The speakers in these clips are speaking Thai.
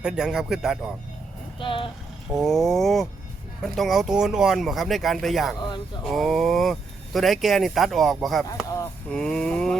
เป็นหยังครับคือตัดออกแกโอ้ มันต้องเอาตัวอ่อนๆบ่ครับในการไปย่าง อ่อนจะโอ้ตัวใดแก่นี่ตัดออกบ่ครับ ตัดออกอื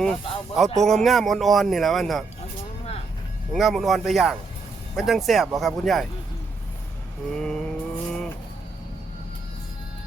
มเอาตัวงามๆอ่อนๆนี่แหละวันเถอะเอาตัวมากตัวงามอ่อนๆไปย่าง มันจังแซ่บบ่ครับคุณยายอืมอืมอืม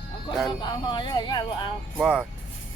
เอาคนเอาเอาหอยเลยย่าว่าเอาว่า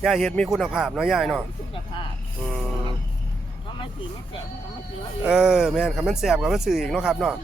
ย่าเฮ็ดมีคุณภาพเนาะยายเนาะคุณภาพอืม เขาไม่ถือไม่แตะเขาไม่ถือเออแม่นครับมันแซ่บกับมันซื้ออีกเนาะครับเนาะ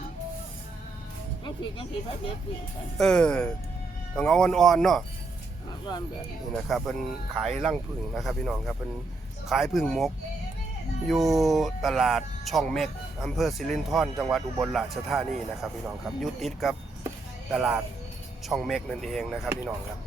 ยังถือยังถือเขาเสียปีกันเออต้องเอาอ่อนๆเนาะ ร้อนแบบนี่นะครับเป็นขายรังผึ่งนะครับพี่น้องครับเป็นขายผึ่งมก อยู่ตลาดช่องเม็กอำเภอสิรินธรจังหวัดอุบลราชธานีนะครับพี่น้องครับอยู่ติดกับตลาดช่องเม็กนั่นเองนะครับพี่น้องครับ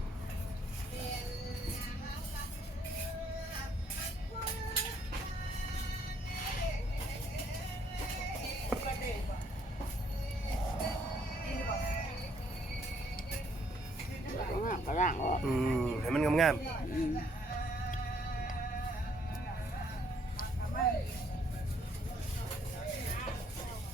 อืมให้มันงามอืมๆ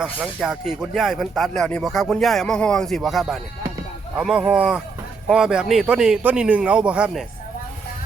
อะหลังจากที่คุณยายเพิ่นตัดแล้วนี่บ่ครับคุณยายเอามาห่อจังซี่บ่ครับบาดนี้ได้ได้เอามาห่อห่อแบบนี้ตัวนี้ตัวนี้หนึ่งเอาบ่ครับเนี่ย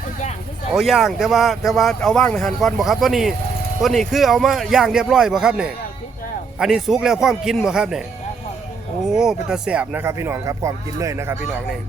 เอาย่างคือกันโอ้ย่างแต่ว่าแต่ว่าเอาว่างในหั่นก่อนบ่ครับตัวนี้ตัวนี้คือเอามาย่างเรียบร้อยบ่ครับเนี่ยแล้วคือแล้วอันนี้สุกแล้วพร้อมกินบ่ครับเนี่ยแล้วขอ อ้เป็นตาแสบนะครับพี่น้องครับพร้อมกินเลยนะครับ พี่น้องนี่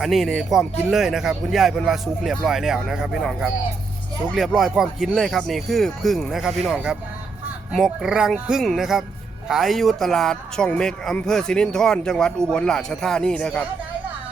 อันนี้นี่พร้อมกินเลยนะครับ คุณยายเพิ่นว่าสุกเรียบร้อยแล้วนะครับ พี่น้องครับสุกเรียบร้อยพร้อมกินเลยครับนี่คือพึ่งนะครับ พี่น้องครับหมกรังพึ่งนะครับขายอยู่ตลาดช่องเมกอำเภอสิรินธรจังหวัดอุบลราชธานีนะครับ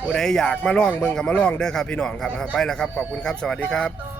ผู้ใดอยากมาล่องเบิ่งกับมาล่องเด้อครับพี่น้องครับไปแล้วครับขอบคุณครับสวัสดีครับ